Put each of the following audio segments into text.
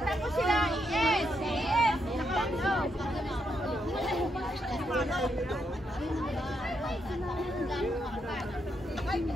Tapos sila, i-S. I-S.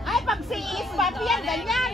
Ay, pag si is, papi yan, ganyan.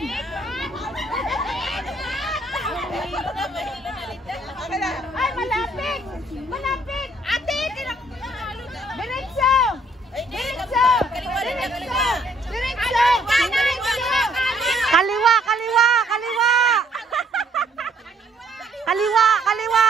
Kaliwa, kaliwa.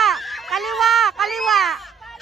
Kaliwa, kaliwa.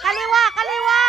Kaliwa, kaliwa.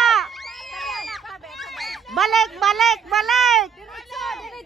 Balik, balik, balik.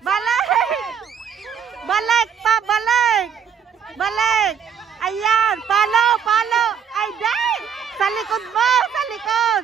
Balik. Balik pa, balik. Balik. Ayan, palo, palo. Ay, day. Sa likod mo, sa likod.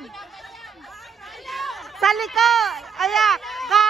Sa likod. Ayan, ka,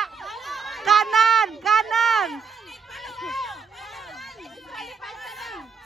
kanan, kanan.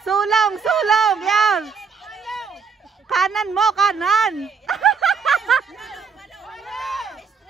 Sulong, sulong. Kanan mo, kanan.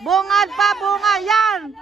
Bungad pa, bunga, yan.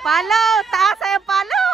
Palo, taas ay palo.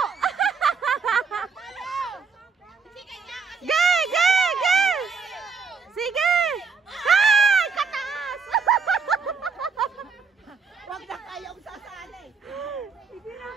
Ge, ge. Sige. Ay, kataas. Huwag na kayong.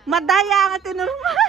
Madaya ang tinulungan.